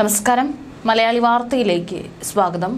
നമസ്കാരം. മലയാളി വാർത്തയിലേക്ക് സ്വാഗതം.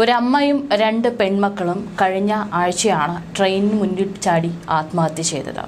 ഒരമ്മയും രണ്ട് പെൺമക്കളും കഴിഞ്ഞ ആഴ്ചയാണ് ട്രെയിനിന് മുന്നിൽ ചാടി ആത്മഹത്യ ചെയ്തത്.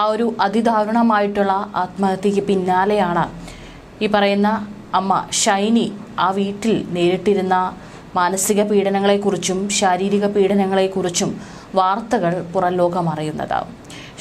ആ ഒരു അതിദാരുണമായിട്ടുള്ള ആത്മഹത്യക്ക് പിന്നാലെയാണ് ഈ പറയുന്ന അമ്മ ഷൈനി ആ വീട്ടിൽ നേരിട്ടിരുന്ന മാനസിക പീഡനങ്ങളെക്കുറിച്ചും ശാരീരിക പീഡനങ്ങളെക്കുറിച്ചും വാർത്തകൾ പുറം ലോകം അറിയുന്നത്.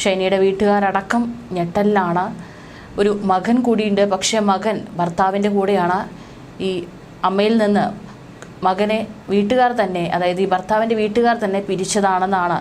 ഷൈനിയുടെ വീട്ടുകാരടക്കം ഞെട്ടലിലാണ് ഒരു മകൻ കൂടിയുണ്ട്. പക്ഷേ മകൻ ഭർത്താവിന്റെ കൂടെയാണ് ഈ അമ്മയിൽ നിന്ന് മകനെ വീട്ടുകാർ തന്നെ അതായത് ഈ ഭർത്താവിന്റെ വീട്ടുകാർ തന്നെ പിരിച്ചതാണെന്നാണ്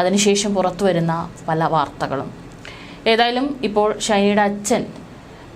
അതിനുശേഷം പുറത്തു വരുന്ന പല വാർത്തകളും. ഏതായാലും ഇപ്പോൾ ഷൈനിയുടെ അച്ഛൻ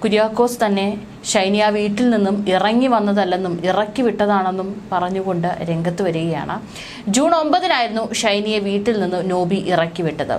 കുര്യാക്കോസ് തന്നെ ഷൈനി ആ വീട്ടിൽ നിന്നും ഇറങ്ങി വന്നതല്ലെന്നും ഇറക്കി വിട്ടതാണെന്നും പറഞ്ഞുകൊണ്ട് രംഗത്ത് വരികയാണ്. ജൂൺ ഒമ്പതിനായിരുന്നു ഷൈനിയെ വീട്ടിൽ നിന്ന് നോബി ഇറക്കി വിട്ടത്.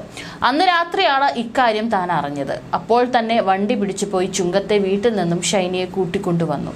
അന്ന് രാത്രിയാണ് ഇക്കാര്യം താൻ അറിഞ്ഞത്. അപ്പോൾ തന്നെ വണ്ടി പിടിച്ചു പോയി ചുങ്കത്തെ വീട്ടിൽ നിന്നും ഷൈനിയെ കൂട്ടിക്കൊണ്ടുവന്നു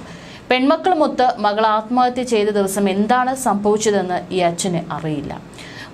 പെൺമക്കളുമൊത്ത് മകൾ ആത്മഹത്യ ചെയ്ത ദിവസം എന്താണ് സംഭവിച്ചതെന്ന് ഈ അച്ഛന് അറിയില്ല.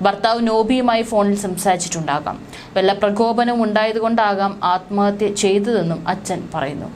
ഭർത്താവ് നോബിയുമായി ഫോണിൽ സംസാരിച്ചിട്ടുണ്ടാകാം. വല്ല പ്രകോപനം ഉണ്ടായതുകൊണ്ടാകാം ആത്മഹത്യ ചെയ്തതെന്നും അച്ഛൻ പറയുന്നു.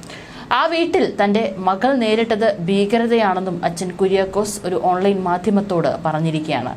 ആ വീട്ടിൽ തന്റെ മകൾ നേരിട്ടത് ഭീകരതയാണെന്നും അച്ഛൻ കുര്യാക്കോസ് ഒരു ഓൺലൈൻ മാധ്യമത്തോട് പറഞ്ഞിരിക്കുകയാണ്.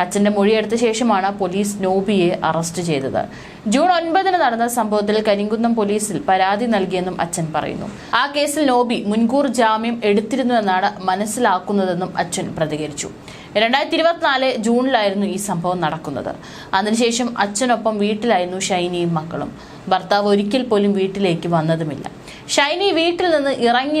അച്ഛന്റെ മൊഴിയെടുത്ത ശേഷമാണ് പോലീസ് നോബിയെ അറസ്റ്റ് ചെയ്തത്. ജൂൺ ഒൻപതിന് നടന്ന സംഭവത്തിൽ കരിങ്കുന്നം പോലീസിൽ പരാതി നൽകിയെന്നും അച്ഛൻ പറയുന്നു. ആ കേസിൽ നോബി മുൻകൂർ ജാമ്യം എടുത്തിരുന്നുവെന്നാണ് മനസ്സിലാക്കുന്നതെന്നും അച്ഛൻ പ്രതികരിച്ചു. രണ്ടായിരത്തി ഇരുപത്തിനാല് ജൂണിലായിരുന്നു ഈ സംഭവം നടക്കുന്നത്. അതിനുശേഷം അച്ഛനൊപ്പം വീട്ടിലായിരുന്നു ഷൈനിയും മക്കളും. ഭർത്താവ് ഒരിക്കൽ പോലും വീട്ടിലേക്ക് വന്നതുമില്ല. ഷൈനി വീട്ടിൽ നിന്ന് ഇറങ്ങി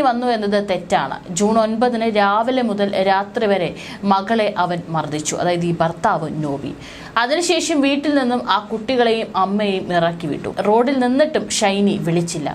വന്നു എന്നത് തെറ്റാണ്. ജൂൺ ഒൻപതിന് രാവിലെ മുതൽ രാത്രി വരെ മകളെ അവൻ മർദ്ദിച്ചു. അതായത് ഈ ഭർത്താവ് നോബി. അതിനുശേഷം വീട്ടിൽ നിന്നും ആ കുട്ടികളെയും അമ്മയെയും ഇറക്കി വിട്ടു. റോഡിൽ നിന്നിട്ടും ഷൈനി വിളിച്ചില്ല.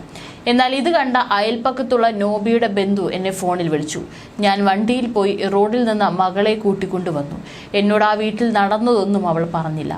എന്നാൽ ഇത് കണ്ട അയൽപ്പക്കത്തുള്ള നോബിയുടെ ബന്ധു എന്നെ ഫോണിൽ വിളിച്ചു. ഞാൻ വണ്ടിയിൽ പോയി റോഡിൽ നിന്ന് മകളെ കൂട്ടിക്കൊണ്ടുവന്നു എന്നോട് ആ വീട്ടിൽ നടന്നതൊന്നും അവൾ പറഞ്ഞില്ല.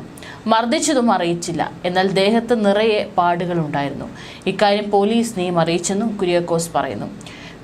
മർദ്ദിച്ചതും അറിയിച്ചില്ല. എന്നാൽ ദേഹത്ത് നിറയെ പാടുകളുണ്ടായിരുന്നു. ഇക്കാര്യം പോലീസിനെയും അറിയിച്ചെന്നും കുര്യാക്കോസ് പറയുന്നു.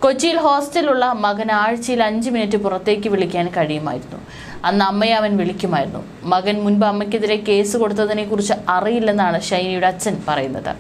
കൊച്ചിയിൽ ഹോസ്റ്റലുള്ള മകൻ ആഴ്ചയിൽ അഞ്ച് മിനിറ്റ് പുറത്തേക്ക് വിളിക്കാൻ കഴിയുമായിരുന്നു. അന്ന് അമ്മയെ അവൻ വിളിക്കുമായിരുന്നു. മകൻ മുൻപ് അമ്മയ്ക്കെതിരെ കേസ് കൊടുത്തതിനെ കുറിച്ച് അറിയില്ലെന്നാണ് ഷൈനിയുടെ അച്ഛൻ പറയുന്നത്.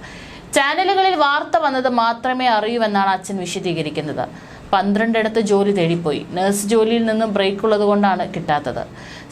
ചാനലുകളിൽ വാർത്ത വന്നത് മാത്രമേ അറിയൂവെന്നാണ് അച്ഛൻ വിശദീകരിക്കുന്നത്. പന്ത്രണ്ടിടത്ത് ജോലി തേടിപ്പോയി. നഴ്സ് ജോലിയിൽ നിന്നും ബ്രേക്ക് ഉള്ളത് കൊണ്ടാണ് കിട്ടാത്തത്.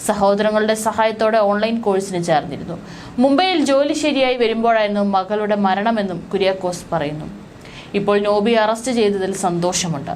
സഹോദരങ്ങളുടെ സഹായത്തോടെ ഓൺലൈൻ കോഴ്സിന് ചേർന്നിരുന്നു. മുംബൈയിൽ ജോലി ശരിയായി വരുമ്പോഴായിരുന്നു മകളുടെ മരണമെന്നും കുര്യാക്കോസ് പറയുന്നു. ഇപ്പോൾ നോബി അറസ്റ്റ് ചെയ്തതിൽ സന്തോഷമുണ്ട്.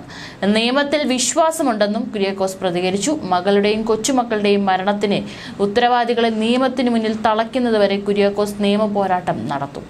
നിയമത്തിൽ വിശ്വാസമുണ്ടെന്നും കുര്യാക്കോസ് പ്രതികരിച്ചു. മകളുടെയും കൊച്ചുമക്കളുടെയും മരണത്തിന് ഉത്തരവാദികളെ നിയമത്തിന് മുന്നിൽ തളയ്ക്കുന്നതുവരെ കുര്യാക്കോസ് നിയമ പോരാട്ടം നടത്തും.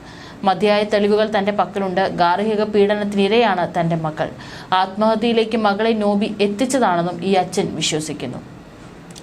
മതിയായ തെളിവുകൾ തന്റെ പക്കലുണ്ട്. ഗാർഹിക പീഡനത്തിനിരയാണ് തന്റെ മകൾ. ആത്മഹത്യയിലേക്ക് മകളെ നോബി എത്തിച്ചതാണെന്നും ഈ അച്ഛൻ വിശ്വസിക്കുന്നു.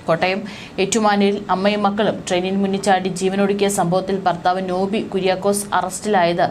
കോട്ടയം ഏറ്റുമാനൂരിൽ അമ്മയും മക്കളും ട്രെയിനിന് മുന്നിച്ചാടി ജീവനൊടുക്കിയ സംഭവത്തിൽ ഭർത്താവ് നോബി കുര്യാക്കോസ് അറസ്റ്റിലായത്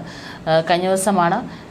കഴിഞ്ഞ ദിവസമാണ്.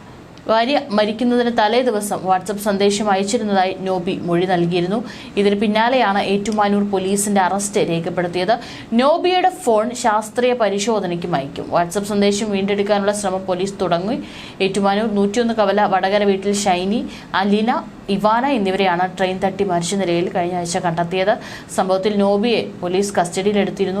ഭാര്യ മരിക്കുന്നതിന് തലേ ദിവസം വാട്സപ്പ് സന്ദേശം അയച്ചിരുന്നതായി നോബി മൊഴി നൽകിയിരുന്നു. ഇതിന് പിന്നാലെയാണ് ഏറ്റുമാനൂർ പോലീസിന്റെ അറസ്റ്റ് രേഖപ്പെടുത്തിയത്. നോബിയുടെ ഫോൺ ശാസ്ത്രീയ പരിശോധനയ്ക്കും അയക്കും. വാട്സപ്പ് സന്ദേശം വീണ്ടെടുക്കാനുള്ള ശ്രമം പോലീസ് തുടങ്ങി. ഏറ്റുമാനൂർ നൂറ്റിയൊന്ന് കവല വടകര വീട്ടിൽ ഷൈനി അലീന ഇവാന എന്നിവരെയാണ് ട്രെയിൻ തട്ടി മരിച്ച നിലയിൽ കഴിഞ്ഞ ആഴ്ച കണ്ടെത്തിയത്. സംഭവത്തിൽ നോബിയെ പോലീസ് കസ്റ്റഡിയിലെടുത്തിരുന്നു.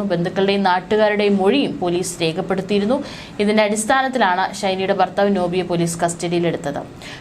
ബന്ധുക്കളുടെയും നാട്ടുകാരുടെയും മൊഴിയും പോലീസ് രേഖപ്പെടുത്തിയിരുന്നു. ഇതിന്റെ അടിസ്ഥാനത്തിലാണ് ഷൈനിയുടെ ഭർത്താവ് നോബിയെ പോലീസ് കസ്റ്റഡിയിലെടുത്തത്.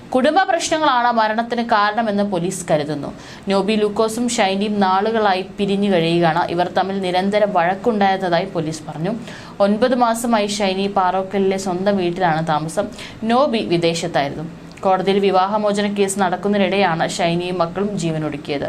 കുടുംബ പ്രശ്നങ്ങളാണ് മരണത്തിന് കാരണമെന്ന് പോലീസ് കരുതുന്നു. നോബി ലൂക്കോസും ഷൈനിയും നാളുകളായി പിരിഞ്ഞു കഴിയുകയാണ്. ഇവർ തമ്മിൽ നിരന്തരം വഴക്കുണ്ടായതായി പോലീസ് പറഞ്ഞു. ഒൻപത് മാസമായി ഷൈനി പാറോക്കലിലെ സ്വന്തം വീട്ടിലാണ് താമസം. നോബി വിദേശത്തായിരുന്നു. കോടതിയിൽ വിവാഹമോചന കേസ് നടക്കുന്നതിനിടെയാണ് ഷൈനിയും മക്കളും ജീവനൊടുക്കിയത്.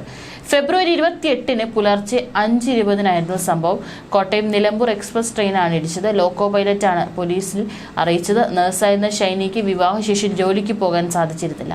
ഫെബ്രുവരി ഇരുപത്തിയെട്ടിന് പുലർച്ചെ അഞ്ച് ഇരുപതിനായിരുന്നു സംഭവം. കോട്ടയം നിലമ്പൂർ എക്സ്പ്രസ് ട്രെയിനാണ് ഇടിച്ചത്. ലോക്കോ പൈലറ്റാണ് പോലീസിൽ അറിയിച്ചത്. നഴ്സായിരുന്ന ഷൈനിക്ക് വിവാഹശേഷി ജോലിക്ക് പോകാൻ സാധിച്ചിരുന്നില്ല.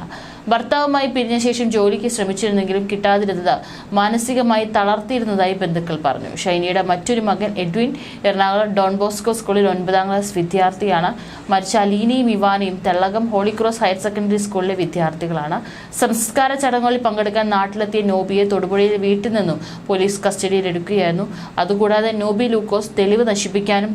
ഭർത്താവുമായി പിരിഞ്ഞ ശേഷം ജോലിക്ക് ശ്രമിച്ചിരുന്നെങ്കിലും കിട്ടാതിരുന്നത് മാനസികമായി തളർത്തിയിരുന്നതായി ബന്ധുക്കൾ പറഞ്ഞു. ഷൈനിയുടെ മറ്റൊരു മകൻ എഡ്വിൻ എറണാകുളം ഡോൺ ബോസ്കോ സ്കൂളിൽ ഒൻപതാം ക്ലാസ് വിദ്യാർത്ഥിയാണ്. മരിച്ച അലീനയും ഇവാനയും Thellakam Holy Cross higher secondary സ്കൂളിലെ വിദ്യാർത്ഥികളാണ്. സംസ്കാര ചടങ്ങുകളിൽ പങ്കെടുക്കാൻ നാട്ടിലെത്തിയ നോബിയെ തൊടുപുഴയിൽ വീട്ടിൽ നിന്നും പോലീസ് കസ്റ്റഡിയിലെടുക്കുകയായിരുന്നു അതുകൂടാതെ നോബി ലൂക്കോസ് തെളിവ് നശിപ്പിക്കാനും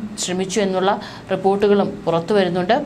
ശ്രമിച്ചു എന്നുള്ള റിപ്പോർട്ടുകളും പുറത്തു വരുന്നുണ്ട്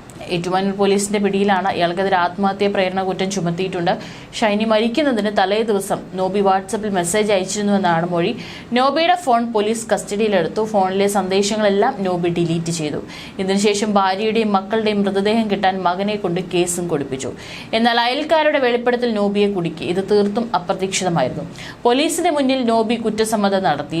ഏറ്റുമാനൂർ പോലീസിന്റെ പിടിയിലാണ്. ഇയാൾക്കെതിരെ ആത്മഹത്യാ പ്രേരണ കുറ്റം ചുമത്തിയിട്ടുണ്ട്. ഷൈനി മരിക്കുന്നതിന് തലേ ദിവസം നോബി വാട്സപ്പിൽ മെസ്സേജ് അയച്ചിരുന്നുവെന്നാണ് മൊഴി. നോബിയുടെ ഫോൺ പോലീസ് കസ്റ്റഡിയിലെടുത്തു. ഫോണിലെ സന്ദേശങ്ങളെല്ലാം നോബി ഡിലീറ്റ് ചെയ്തു. ഇതിനുശേഷം ഭാര്യയുടെയും മക്കളുടെയും മൃതദേഹം കിട്ടാൻ മകനെ കൊണ്ട് കേസും കൊടുപ്പിച്ചു. എന്നാൽ അയൽക്കാരുടെ വെളിപ്പെടുത്തൽ നോബിയെ കുടുക്കി. ഇത് തീർത്തും അപ്രതീക്ഷിതമായിരുന്നു. പോലീസിന്റെ മുന്നിൽ നോബി കുറ്റസമ്മതം നടത്തി.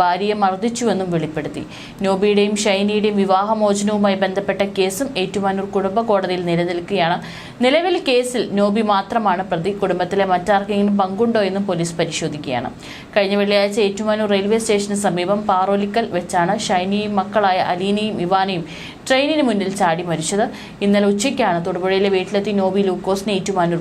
ഭാര്യയെ മർദ്ദിച്ചുവെന്നും വെളിപ്പെടുത്തി. നോബിയുടെയും ഷൈനിയുടെയും വിവാഹമോചനവുമായി ബന്ധപ്പെട്ട കേസും ഏറ്റുമാനൂർ കുടുംബ കോടതിയിൽ നിലനിൽക്കുകയാണ്. നിലവിൽ കേസിൽ നോബി മാത്രമാണ് പ്രതി. കുടുംബത്തിലെ മറ്റാർക്കെങ്കിലും പങ്കുണ്ടോ എന്നും പോലീസ് പരിശോധിക്കുകയാണ്. കഴിഞ്ഞ വെള്ളിയാഴ്ച ഏറ്റുമാനൂർ റെയിൽവേ സ്റ്റേഷന് സമീപം പാറോലിക്കൽ വെച്ചാണ് ഷൈനിയും മക്കളായ അലീനയും ഇവാനയും ട്രെയിനിന് മുന്നിൽ ചാടി മരിച്ചത്. ഇന്നലെ ഉച്ചയ്ക്കാണ് തൊടുപുഴയിലെ വീട്ടിലെത്തി നോബി ലൂക്കോസിനെ ഏറ്റുമാനൂർ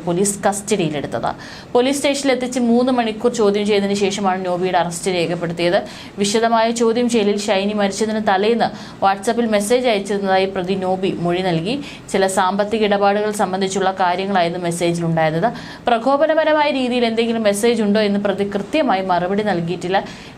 പോലീസ് കസ്റ്റഡിയിലെടുത്തത്. പോലീസ് സ്റ്റേഷനിലെത്തിച്ച് മൂന്ന് മണിക്കൂർ ചോദ്യം ചെയ്തതിന് ശേഷമാണ് നോബിയുടെ അറസ്റ്റ് രേഖപ്പെടുത്തിയത്. വിശദമായ ചോദ്യം ചെയ്യലിൽ ഷൈനി മരിച്ചതിന് തലേന്ന് വാട്സാപ്പിൽ മെസ്സേജ് അയച്ചിരുന്നതായി പ്രതി നോബി മൊഴി നൽകി. ചില സാമ്പത്തിക ഇടപാടുകൾ സംബന്ധിച്ചുള്ള കാര്യങ്ങളായിരുന്നു മെസ്സേജിലുണ്ടായിരുന്നത്. പ്രകോപനപരമായ രീതിയിൽ എന്തെങ്കിലും മെസ്സേജ് ഉണ്ടോ എന്ന് പ്രതി കൃത്യമായി മറുപടി നൽകിയിട്ടില്ല.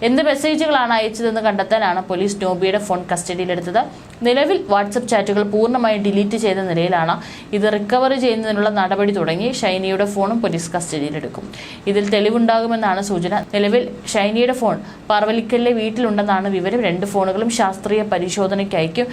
എന്ത് മെസ്സേജുകളാണ് അയച്ചതെന്ന് കണ്ടെത്താനാണ് പോലീസ് നോബിയുടെ ഫോൺ കസ്റ്റഡിയിലെടുത്തത്. നിലവിൽ വാട്സപ്പ് ചാറ്റുകൾ പൂർണമായും ഡിലീറ്റ് ചെയ്ത നിലയിലാണ് ഇത് റിക്കവർ ചെയ്യുന്നതിനുള്ള നടപടി തുടങ്ങി. ഷൈനിയുടെ ഫോണും പോലീസ് കസ്റ്റഡിയിലെടുക്കും. ഇതിൽ തെളിവുണ്ടാകുമെന്നാണ് സൂചന. നിലവിൽ ഷൈനിയുടെ ഫോൺ പാർവലിക്കലിലെ വീട്ടിലുണ്ടെന്നാണ് വിവരം. രണ്ട് ഫോണുകളും ശാസ്ത്രീയ പരിശോധനയ്ക്ക് അയക്കും.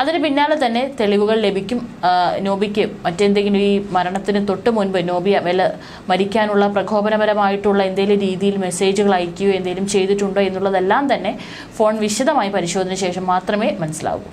അതിന് പിന്നാലെ തന്നെ തെളിവുകൾ ലഭിക്കും. നോബിക്ക് മറ്റെന്തെങ്കിലും ഈ മരണത്തിന് തൊട്ട് മുൻപ് നോബി വില മരിക്കാനുള്ള പ്രകോപനപരമായിട്ടുള്ള എന്തെങ്കിലും രീതിയിൽ മെസ്സേജുകൾ അയക്കുകയോ എന്തെങ്കിലും ചെയ്തിട്ടുണ്ടോ എന്നുള്ളതെല്ലാം തന്നെ ഫോൺ വിശദമായി പരിശോധന ശേഷം മാത്രമേ മനസ്സിലാവൂ.